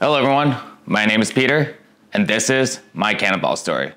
Hello everyone, my name is Peter, and this is my cannonball story.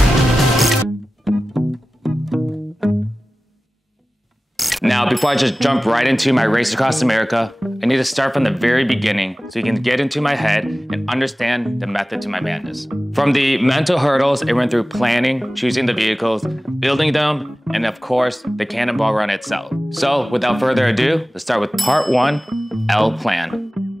Now, before I just jump right into my race across America, I need to start from the very beginning so you can get into my head and understand the method to my madness. From the mental hurdles, it went through planning, choosing the vehicles, building them, and of course, the cannonball run itself. So without further ado, let's start with part one, El plan.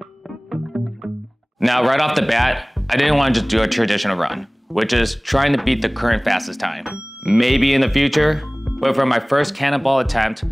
Now, right off the bat, I didn't want to just do a traditional run, which is trying to beat the current fastest time. Maybe in the future, but for my first cannonball attempt,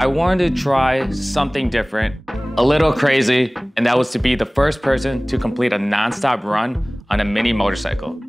I wanted to try something different, a little crazy, and that was to be the first person to complete a non-stop run on a mini motorcycle.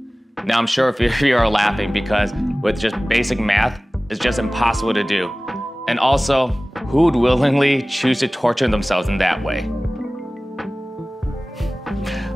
Now I'm sure if you are laughing because with just basic math, it's just impossible to do. And also, who would willingly choose to torture themselves in that way?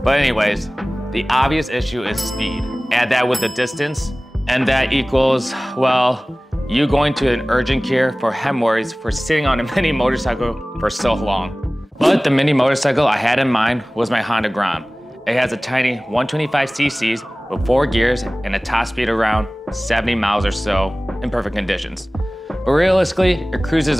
But anyways, the obvious issue is speed. Add that with the distance, and that equals, well, you going to an urgent care for hemorrhoids for sitting on a mini motorcycle for so long. But the mini motorcycle I had in mind was my Honda Grom. It has a tiny 125 cc's with four gears and a top speed around 70 miles or so in perfect conditions. But realistically, it cruises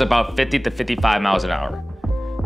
about 50 to 55 miles an hour.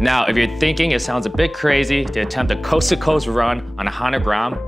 Now, if you're thinking it sounds a bit crazy to attempt a coast-to-coast -coast run on a Honda Grom,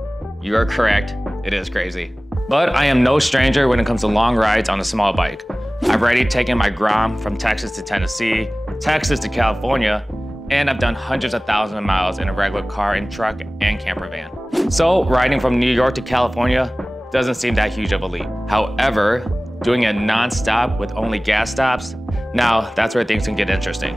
you are correct, it is crazy. But I am no stranger when it comes to long rides on a small bike. I've already taken my Grom from Texas to Tennessee, Texas to California, and I've done hundreds of thousands of miles in a regular car and truck and camper van. So riding from New York to California doesn't seem that huge of a leap. However, doing it non-stop with only gas stops, now that's where things can get interesting.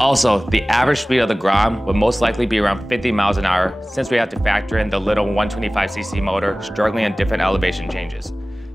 Also, the average speed of the Grom would most likely be around 50 miles an hour since we have to factor in the little 125cc motor struggling in different elevation changes.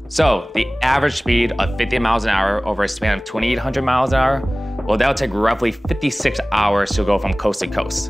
So the average speed of 50 miles an hour over a span of 2,800 miles an hour, well that'll take roughly 56 hours to go from coast to coast.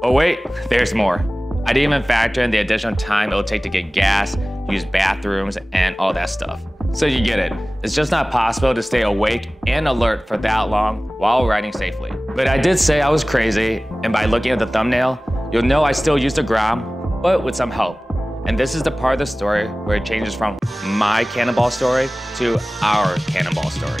Oh wait, there's more. I didn't even factor in the additional time it'll take to get gas, use bathrooms, and all that stuff. So you get it. It's just not possible to stay awake and alert for that long while riding safely. But I did say I was crazy, and by looking at the thumbnail, you'll know I still used a Grom, but with some help. And this is the part of the story where it changes from my cannonball story to our cannonball story.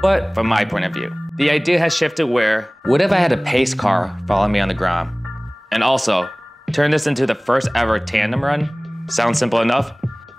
But from my point of view, the idea has shifted where, what if I had a pace car follow me on the Grom? And also, turn this into the first ever tandem run? Sounds simple enough?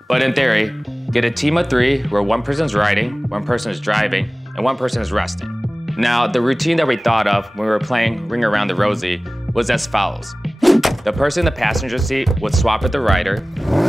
But in theory, get a team of three where one person's riding, one person is driving, and one person is resting. Now, the routine that we thought of when we were playing Ring Around the Rosie was as follows. The person in the passenger seat would swap with the rider.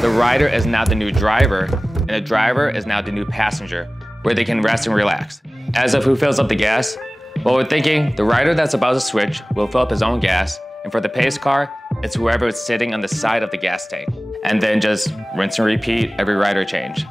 The rider is now the new driver, and the driver is now the new passenger, where they can rest and relax. As of who fills up the gas, well, we're thinking the rider that's about to switch will fill up his own gas, and for the pace car, it's whoever is sitting on the side of the gas tank and then just rinse and repeat every rider change.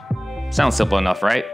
Sounds simple enough, right?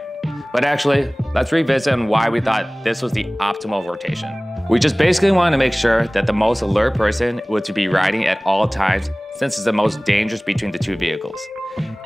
But actually, let's revisit on why we thought this was the optimal rotation. We just basically wanted to make sure that the most alert person was to be riding at all times since it's the most dangerous between the two vehicles.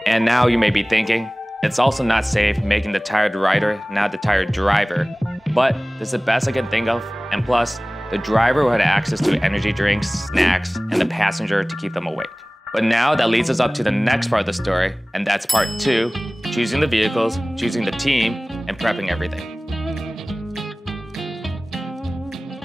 And now you may be thinking, it's also not safe making the tired rider now the tired driver, but this is the best I can think of, and plus, the driver will have access to energy drinks, snacks, and the passenger to keep them awake. But now that leads us up to the next part of the story, and that's part two, choosing the vehicles, choosing the team, and prepping everything.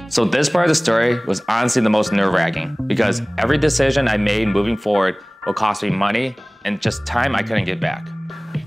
So this part of the story was honestly the most nerve-wracking because every decision I made moving forward will cost me money and just time I couldn't get back.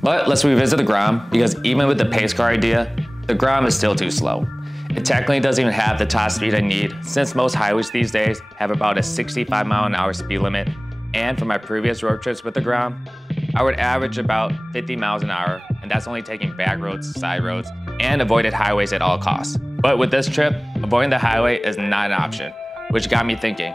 But let's revisit the Grom because even with the pace car idea, the Grom is still too slow. It technically doesn't even have the top speed I need since most highways these days have about a 65 mile an hour speed limit and from my previous road trips with the Grom, I would average about 50 miles an hour, and that's only taking back roads, side roads, and avoided highways at all costs. But with this trip, avoiding the highway is not an option, which got me thinking,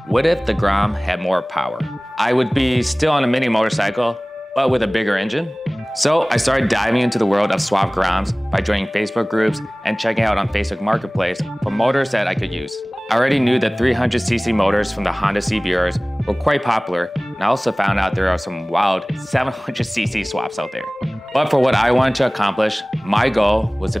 what if the Grom had more power? I would be still on a mini motorcycle, but with a bigger engine. So I started diving into the world of swap groms by joining Facebook groups and checking out on Facebook Marketplace for motors that I could use. I already knew that 300cc motors from the Honda CBRs were quite popular, and I also found out there are some wild 700cc swaps out there. But for what I wanted to accomplish, my goal was to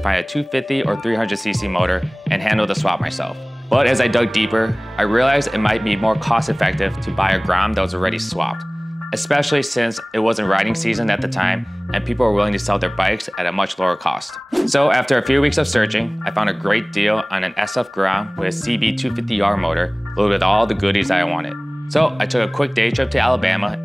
find a 250 or 300cc motor and handle the swap myself. But as I dug deeper, I realized it might be more cost effective to buy a Grom that was already swapped, especially since it wasn't riding season at the time and people were willing to sell their bikes at a much lower cost. So after a few weeks of searching, I found a great deal on an SF Grom with a CB250R motor loaded with all the goodies I wanted. So I took a quick day trip to Alabama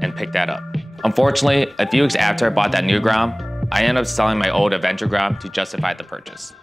and picked that up. Unfortunately, a few weeks after I bought that new Grom, I ended up selling my old Adventure Grom to justify the purchase.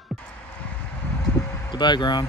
Goodbye, Grom.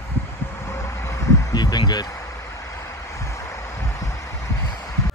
You've been good.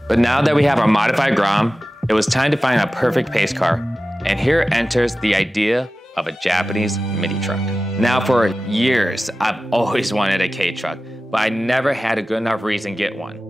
But now that we have our modified Grom, it was time to find a perfect pace car. And here enters the idea of a Japanese mini truck. Now for years, I've always wanted a Kei truck, but I never had a good enough reason to get one.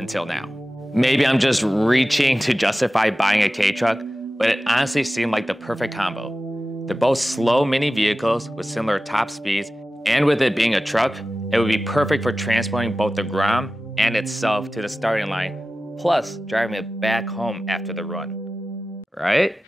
Until now. Maybe I'm just reaching to justify buying a Kei truck, but it honestly seemed like the perfect combo. They're both slow mini vehicles with similar top speeds, and with it being a truck, it would be perfect for transporting both the Grom and itself to the starting line plus driving it back home after the run. Right?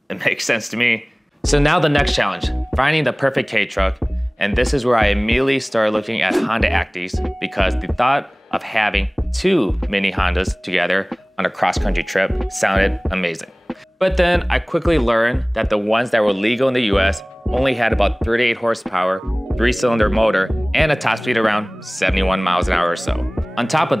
It makes sense to me. So now the next challenge, finding the perfect Kei truck. And this is where I immediately started looking at Honda Actys because the thought of having two mini Hondas together on a cross-country trip sounded amazing. But then I quickly learned that the ones that were legal in the US only had about 38 horsepower, three-cylinder motor, and a top speed around 71 miles an hour or so. On top of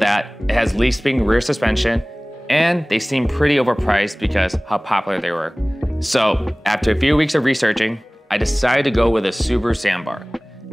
that, it has leaf spring rear suspension, and they seem pretty overpriced because how popular they were. So after a few weeks of researching, I decided to go with a Subaru Sambar.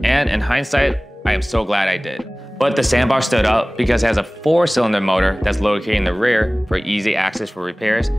And in hindsight, I am so glad I did. But the Sambar stood out because it has a four cylinder motor that's located in the rear for easy access for repairs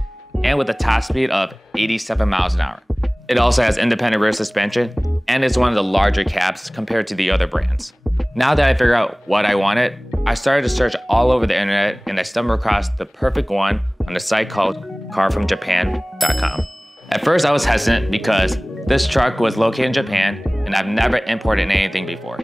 and with a top speed of 87 miles an hour. It also has independent rear suspension and is one of the larger cabs compared to the other brands. Now that I figured out what I wanted, I started to search all over the internet and I stumbled across the perfect one on a site called carfromjapan.com. At first I was hesitant because this truck was located in Japan and I've never imported anything before.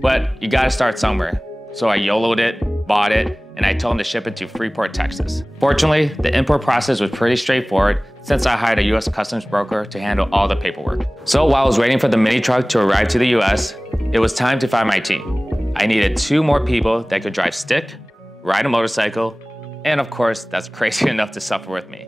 But you gotta start somewhere. So I YOLO'd it, bought it, and I told them to ship it to Freeport, Texas. Fortunately, the import process was pretty straightforward since I hired a US customs broker to handle all the paperwork. So while I was waiting for the mini truck to arrive to the US, it was time to find my team. I needed two more people that could drive stick, ride a motorcycle, and of course, that's crazy enough to suffer with me.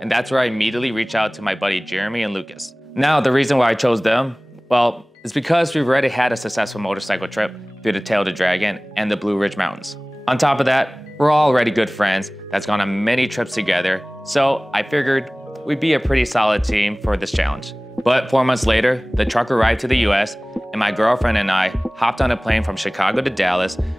And that's where I immediately reached out to my buddy Jeremy and Lukasz. Now, the reason why I chose them, well, it's because we've already had a successful motorcycle trip through the Tail of the Dragon and the Blue Ridge Mountains. On top of that, we're already good friends that's gone on many trips together, so I figured we'd be a pretty solid team for this challenge. But four months later, the truck arrived to the US, and my girlfriend and I hopped on a plane from Chicago to Dallas,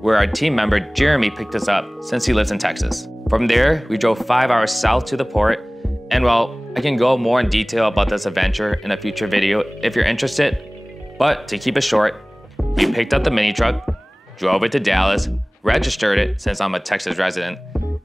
where our team member Jeremy picked us up since he lives in Texas. From there, we drove five hours south to the port, and well, I can go more in detail about this adventure in a future video if you're interested. But to keep it short, we picked up the mini truck, drove it to Dallas, registered it since I'm a Texas resident,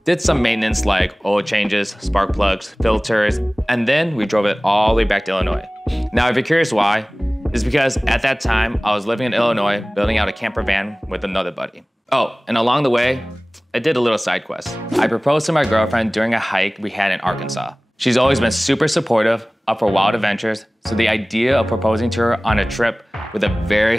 did some maintenance like oil changes, spark plugs, filters, and then we drove it all the way back to Illinois. Now, if you're curious why, it's because at that time, I was living in Illinois, building out a camper van with another buddy. Oh, and along the way, I did a little side quest. I proposed to my girlfriend during a hike we had in Arkansas. She's always been super supportive, up for wild adventures, so the idea of proposing to her on a trip with a very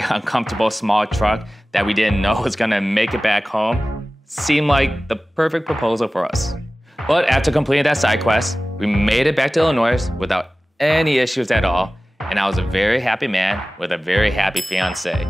uncomfortable small truck that we didn't know was gonna make it back home seemed like the perfect proposal for us. But after completing that side quest, we made it back to Illinois without any issues at all, and I was a very happy man with a very happy fiance.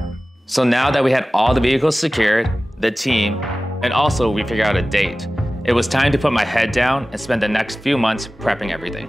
So now that we had all the vehicles secured, the team, and also we figured out a date, it was time to put my head down and spend the next few months prepping everything.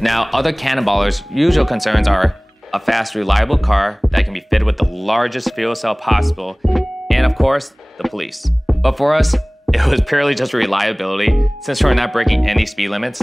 Now, other cannonballers' usual concerns are a fast, reliable car that can be fitted with the largest fuel cell possible, and of course, the police. But for us, it was purely just reliability since we're not breaking any speed limits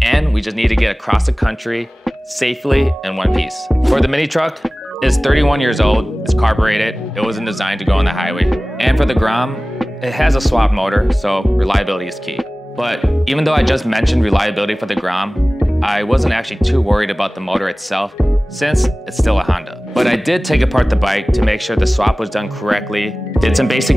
and we just need to get across the country safely in one piece. For the mini truck, it's 31 years old, it's carbureted, it wasn't designed to go on the highway. And for the Grom, it has a swap motor, so reliability is key. But even though I just mentioned reliability for the Grom, I wasn't actually too worried about the motor itself since it's still a Honda. But I did take apart the bike to make sure the swap was done correctly, did some basic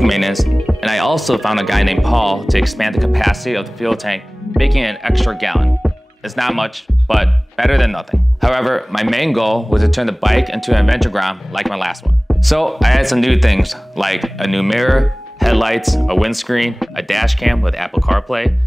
maintenance, and I also found a guy named Paul to expand the capacity of the fuel tank, making it an extra gallon. It's not much, but better than nothing. However, my main goal was to turn the bike into an adventure Grom like my last one. So I had some new things like a new mirror, headlights, a windscreen, a dash cam with Apple CarPlay,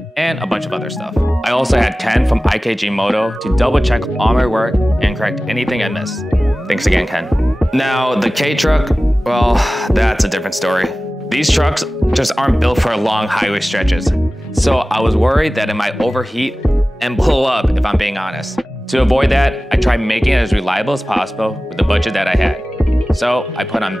and a bunch of other stuff. I also had Ken from IKG Moto to double check all my work and correct anything I missed. Thanks again, Ken. Now, the Kei-Truck, well, that's a different story. These trucks just aren't built for long highway stretches. So I was worried that it might overheat and blow up if I'm being honest. To avoid that, I tried making it as reliable as possible with the budget that I had. So I put on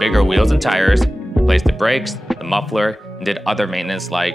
bigger wheels and tires, replaced the brakes, the muffler, and did other maintenance like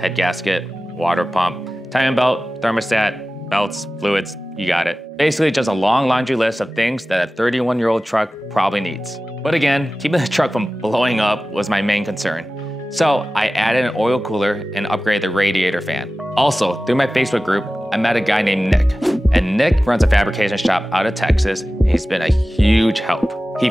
head gasket, water pump, timing belt, thermostat, belts, fluids, you got it. Basically just a long laundry list of things that a 31 year old truck probably needs. But again, keeping the truck from blowing up was my main concern. So I added an oil cooler and upgraded the radiator fan. Also, through my Facebook group, I met a guy named Nick. And Nick runs a fabrication shop out of Texas, and he's been a huge help. He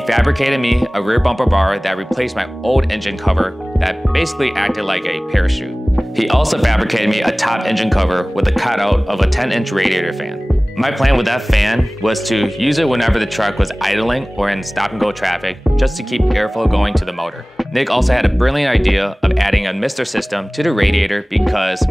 fabricated me a rear bumper bar that replaced my old engine cover that basically acted like a parachute. He also fabricated me a top engine cover with a cutout of a 10 inch radiator fan. My plan with that fan was to use it whenever the truck was idling or in stop and go traffic just to keep airflow going to the motor. Nick also had a brilliant idea of adding a mister system to the radiator because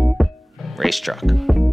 race truck.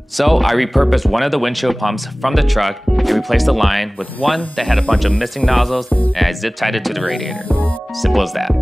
So I repurposed one of the windshield pumps from the truck and replaced the line with one that had a bunch of misting nozzles and I zip tied it to the radiator. Simple as that.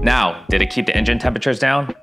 Now, did it keep the engine temperatures down?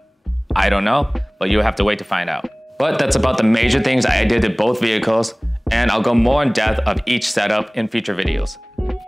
I don't know, but you'll have to wait to find out. But that's about the major things I did to both vehicles, and I'll go more in depth of each setup in future videos.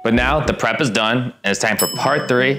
But now the prep is done, and it's time for part three,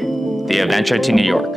the adventure to New York.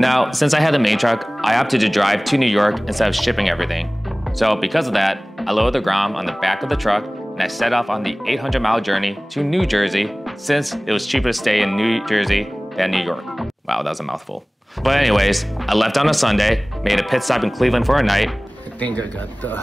Now, since I had a main truck, I opted to drive to New York instead of shipping everything. So because of that, I loaded the Grom on the back of the truck and I set off on the 800 mile journey to New Jersey since it was cheaper to stay in New Jersey than New York. Wow, that was a mouthful. But anyways, I left on a Sunday, made a pit stop in Cleveland for a night. I think I got the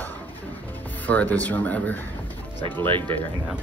furthest room ever. It's like leg day right now.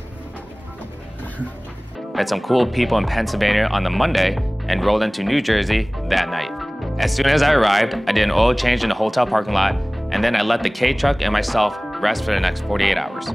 Met some cool people in Pennsylvania on the Monday and rolled into New Jersey that night. As soon as I arrived, I did an oil change in the hotel parking lot, and then I let the Kei truck and myself rest for the next 48 hours.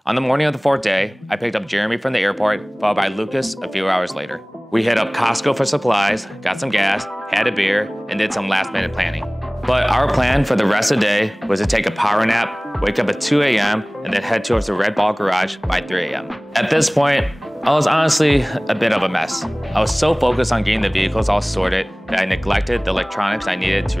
On the morning of the fourth day, I picked up Jeremy from the airport, followed by Lukasz a few hours later. We hit up Costco for supplies, got some gas, had a beer, and did some last minute planning. But our plan for the rest of the day was to take a power nap, wake up at 2 a.m., and then head towards the Red Ball Garage by 3 a.m. At this point, I was honestly a bit of a mess. I was so focused on getting the vehicles all sorted that I neglected the electronics I needed to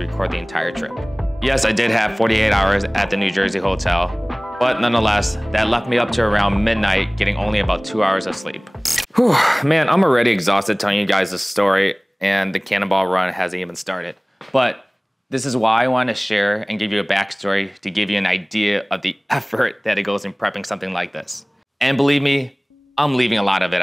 record the entire trip. Yes, I did have 48 hours at the New Jersey hotel, but nonetheless, that left me up to around midnight getting only about two hours of sleep. Whew, man, I'm already exhausted telling you guys this story and the cannonball run hasn't even started. But this is why I want to share and give you a backstory to give you an idea of the effort that it goes in prepping something like this. And believe me, I'm leaving a lot of it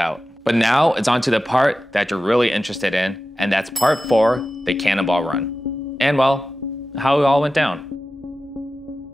out. But now it's on to the part that you're really interested in, and that's part four, the cannonball run. And well, how it all went down.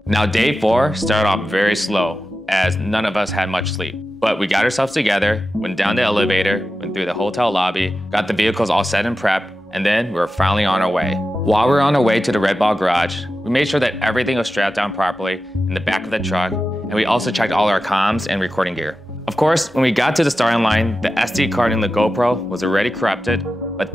Now day four started off very slow, as none of us had much sleep. But we got ourselves together, went down the elevator, went through the hotel lobby, got the vehicles all set and prepped, and then we were finally on our way. While we were on our way to the Red Ball garage, we made sure that everything was strapped down properly in the back of the truck, and we also checked all our comms and recording gear. Of course, when we got to the starting line, the SD card in the GoPro was already corrupted, but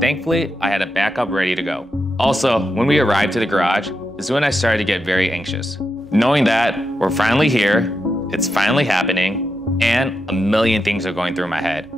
thankfully I had a backup ready to go. Also, when we arrived to the garage, is when I started to get very anxious. Knowing that we're finally here, it's finally happening, and a million things are going through my head.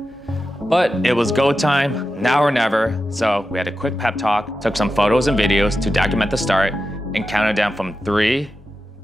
But it was go time, now or never, so we had a quick pep talk, took some photos and videos to document the start, and counted down from three,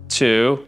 two,